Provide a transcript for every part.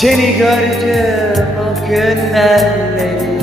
Seni gördüm o günden beri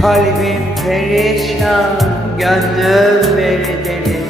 Kalbim perişan, gönlüm beri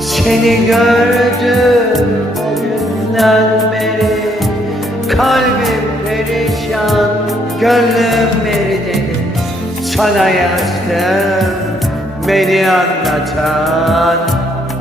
Seni gördüm o günden beri. Kalbim perişan, gönlüm beri deli. Sana yazdım beni anlatan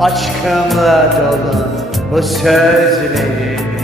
Aşkımla dolu bu sözlerimi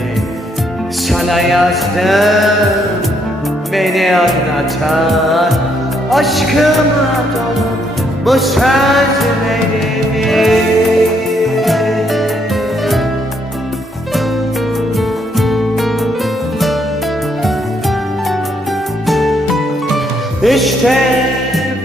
sana yazdım beni anlatan Aşkımla dolu bu sözlerimi. İşte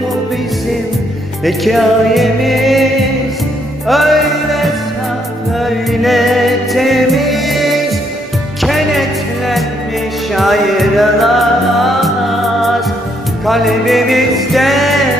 bu bizim hikayemiz Kalbimizden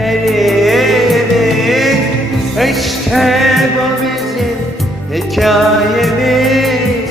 elimiz İşte bu bizim hikayemiz.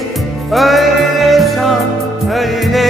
Öyle saf, öyle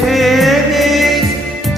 temiz.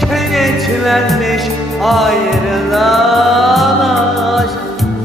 Kenetlenmiş ayrılamaz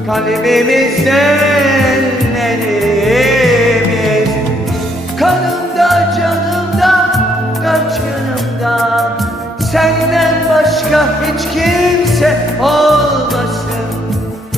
Kalbimizden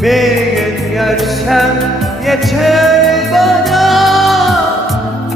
Bir gün görsem yeter bana.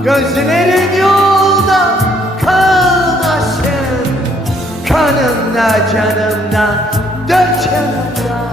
Gözlerim yolda kalmasın. Kanımda canımda dört yanımda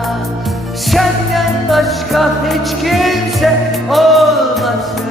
Senden başka hiç kimse olmasın.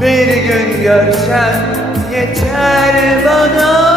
Bir gün görsem yeter bana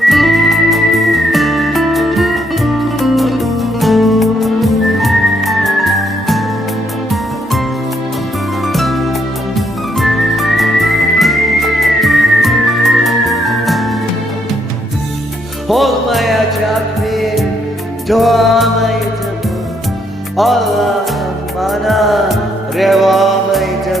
dua mıydı bu? Allah'ım bana reva mıydı?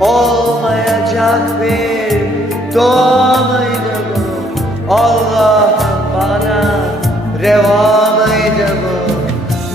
Olmayacak bir dua mıydı bu? Allah'ım bana reva mıydı?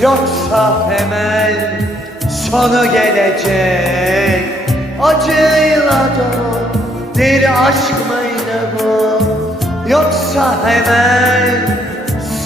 Yoksa hemen sonu gelecek Acıyla dolu bir aşk mıydı bu? Yoksa hemen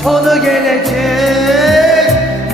sonu gelecek.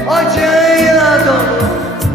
Acıyla dolu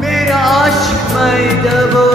bir aşk mıydı bu?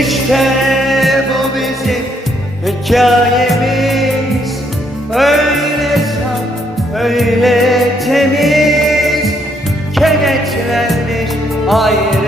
İşte bu bizim hikayemiz. Öyle saf, öyle temiz. Kenetlenmiş ayrılamaz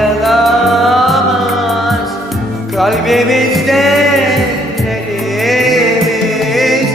Kalbimizden elimiz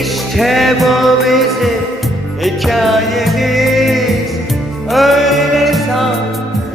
İşte bu bizim hikayemiz. Öyle saf,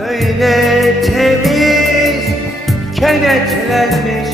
öyle temiz. Kenetlenmiş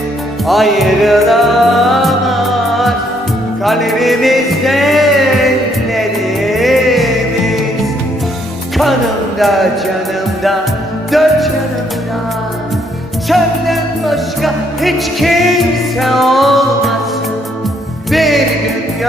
ayrılamaz. Kalbimizden ellerimiz kanımda canımda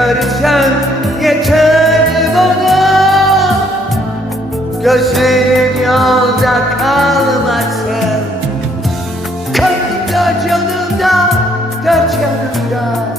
gün görsem yeter bana. Gözlerim yolda kalmasın Kanımda canımda dört yanımda.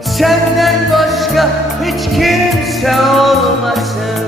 Senden başka hiç kimse olmasın.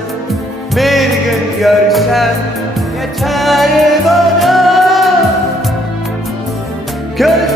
Bir gün görsem yeter bana. Gözlerim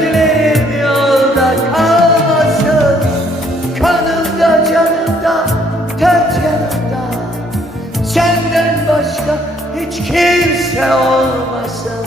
kimse olmasın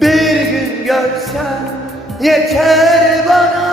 Bir gün görsem yeter bana.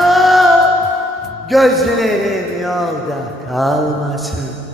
Gözlerim yolda kalmasın